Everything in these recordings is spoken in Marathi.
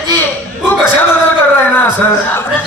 ते. तू कशाबद्दल कर राही ना असं? आपलं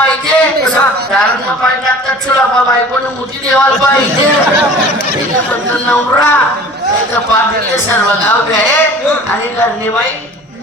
पाहिजे? जरा पाहिजे आता चुला बायकोनं मुठी देवाला पाहिजे. त्याच्याबद्दल नवरा त्याचं पाटील सर्व गाव आहे आणि करणे बाई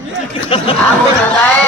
आम्हाला काय?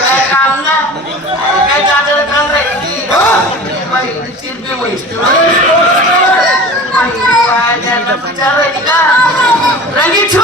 काय काम ना काय जातं काम राहिली बाई विचार राहिली का? रंगीत छू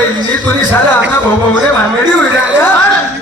बहिणी तुझी साला आमना भाऊ भाऊने भांगडी होईल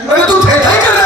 म्हणजे तू थे थे कर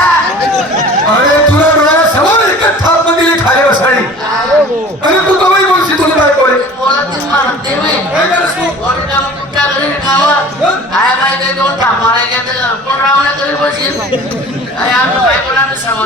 अरे तुला डोळ्यासमोर एकच थापमध्ये खाली अरे तू कमाई बोलशी तुला काय बोल. काय करस तू? माहिती दोन घेतलं कोण रावण्या घरी बसील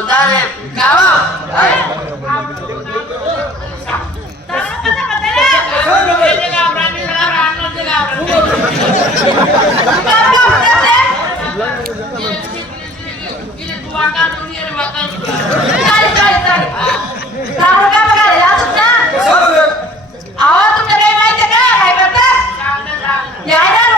काय आमच्या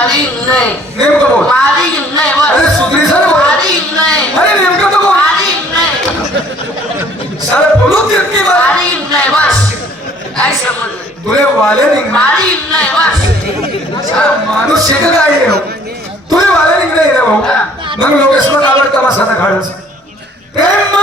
माहिती नाही नाही नेमकं बोल. हिंग नाही अरे बस सुधरी सर बोल. हिंग नाही अरे नेमकं तर बोल. नाही सर बोलू देत की बा माझी हिंग नाही बस काय समजलं तुले वाले माझी हिंग नाही बस सर, माणूस शेक काय आहे हो? तुले वाले निघणार आहे ना भाऊ? मग लोकेशला आवडता मासाचा खाडस प्रेम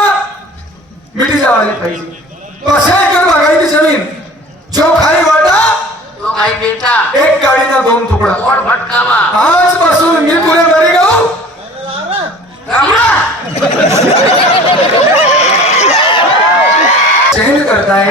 मिठी जावाली पाहिजे. कशा एकर बागायती जमीन. जो वाटा तो काही बेटा? एक गाडीचा दोन तुकडा. मोड फटकावा आजपासून मी तुला बरी गाऊ चेंज करताय.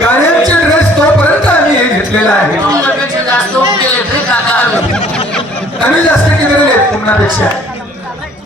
गाण्यांचे ड्रेस तोपर्यंत आम्ही हे घेतलेला आहे. आम्ही. जास्त केलेले आहेत पुन्हापेक्षा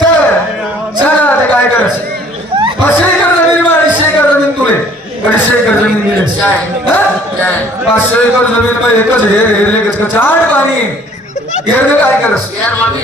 तर चला आता काय करस पाचशे अडीचशे एकर ज़मीन दिलेस? पाचशे एकर ज़मीन मग एकच हेर हेरले कसं चाट पाणी हेरले काय करस? यार मग मी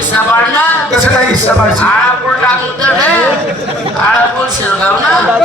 कसं काय हिस्सा पाहिजे आळापूर टाकून तर रे आळापूर शिरगाव ना।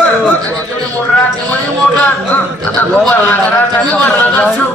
तरी मोटर राहते म्हणे मोटर आता तू भरणा करा आता भरणा करतो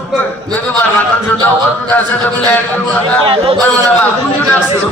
मी बी भरणा करतो जाऊ तू जास्त कमी लाईट करू नका पण मला बापून देऊ टाकतो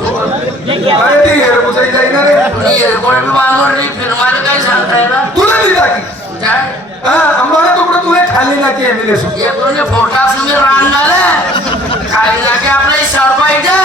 अरे ती हेर बुजाई जाईना रे तुम्ही एअरपोर्ट बी बांधवर नाही फिरमाले काही सांगताय ना तुला ती टाकी काय हा आम्हाला तुकडं तुला खाली ना की एमएलए सो एक म्हणजे फोटा तुम्ही रांगणारे खाली नाके आपले सर पाहिजे.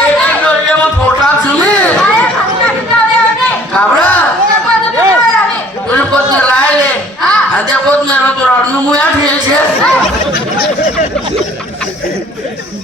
एक एक डोळे मग फोटा तुम्ही काबरा तू ठेवायचे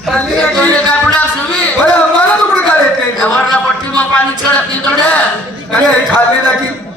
खाली ना की तुझे काय पुढे? तुम्ही बरं आम्हाला तुकडं काय येत नाही वरला पट्टी मग पाणी चढत नाही थोडे अरे हे खाली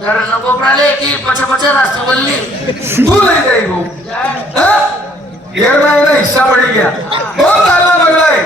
ना की जरा नको राहिले की पछ पछ रस्ते बोलली तू नाही जाई भाऊ. ना हिस्सा पडी गया बहुत चालला बघलाय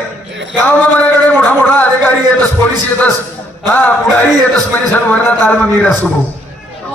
गाव माझ्याकडे मोठा मोठा अधिकारी येतस पोलीस येतस. हा पुढारी येतस म्हणजे सण वरना ताल मग मीरा सुभो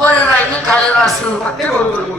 वर राहिले खाली रासू.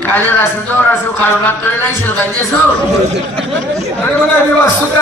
खाली रासू जो रासू खालू लागकडे नाही शिरकाय देसू. अरे मला मी वाचतो का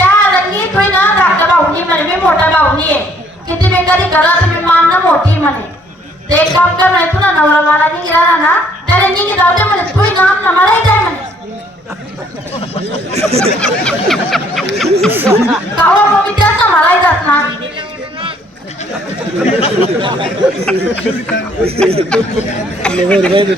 नवरा मला निघाला ना त्याने निघी जाऊ दे म्हणे. तू ना मला काय म्हणे. कावा मग मी त्याच मलाही जात ना.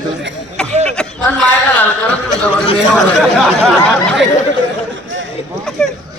पण मायला लाल करत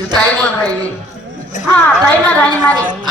ताई म्हणून राहिली हा ताई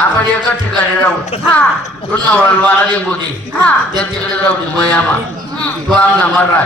आपण एका ठिकाणी राहू. हा. तू नवरा वाला निघू दे हा. त्या तिकडे जाऊ दे मयामा. हम्म, तू आमना मर्रा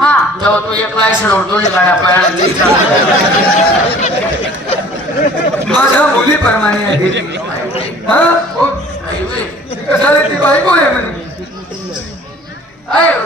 हा. तेव्हा तू एक लायसन दोन्ही गाड्या पायाला ते माझ्या मुलीप्रमाणे आहे. हा? हो. कशाला ती बायको आहे म्हणे?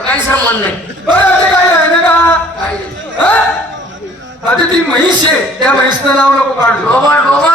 काही संबंध नाही. बरं ते काय आहे ना का काय हा? आता ती म्हैस आहे. त्या म्हैसचं नाव नको गोबर गोबर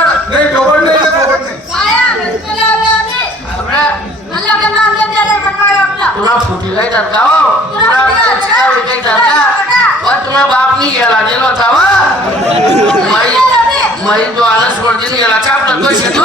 सोडतीन गेला चापला कशी तू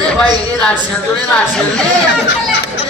ए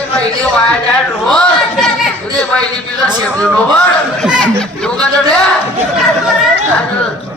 बाई वाया काय रोबोट रे बाई बिगर शेपली रोबोट येऊ का तो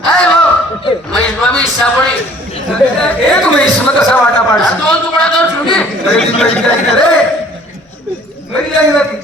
अय हो महेश बाबी सापडी एक म्हैस मग कसा वाटा पाडशी दोन तुकडा कर सुटी घरी जाईल ना ती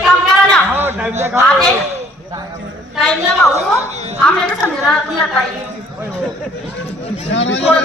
काम करा ना आते टाइमला भाऊ आम्ही समजला तुला काही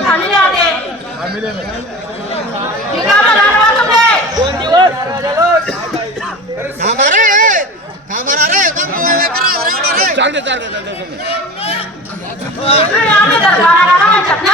खाली द्या ते. हे काम लागवा तुम्ही तुम्ही आम्ही तर गाणं म्हणतात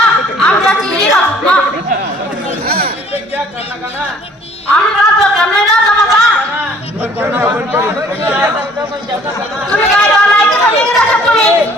ना आमच्या चिरी घालतो ना आम्ही राहतो त्यांना ना जमता तुम्ही काय गाणं ऐकत नाही का त्याच्यात तुम्ही काय गाणं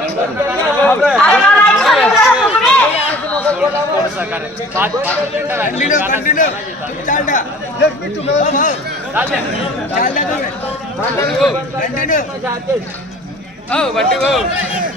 ऐकत नाही का त्याच्यात तुम्ही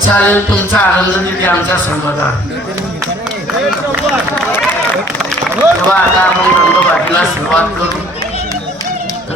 चालेल तुमचा आनंद तिथे आमचा समाधान तेव्हा आता आपण रंगभाटीला सुरुवात करू.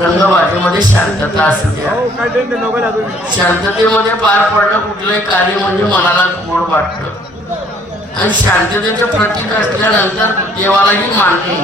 रंगबाटीमध्ये शांतता असू द्या. शांततेमध्ये पार पडणं कुठलंही कार्य म्हणजे मनाला गोड वाटतं. आणि शांततेचं प्रतीक असल्यानंतर देवालाही मानणे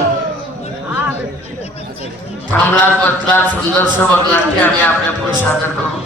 थांबला पतला सुंदरस बघनाट्य आम्ही आपल्या पुढे सादर करू.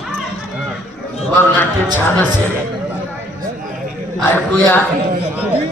बघनाट्य छान असेल ऐकूया.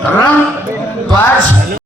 रंग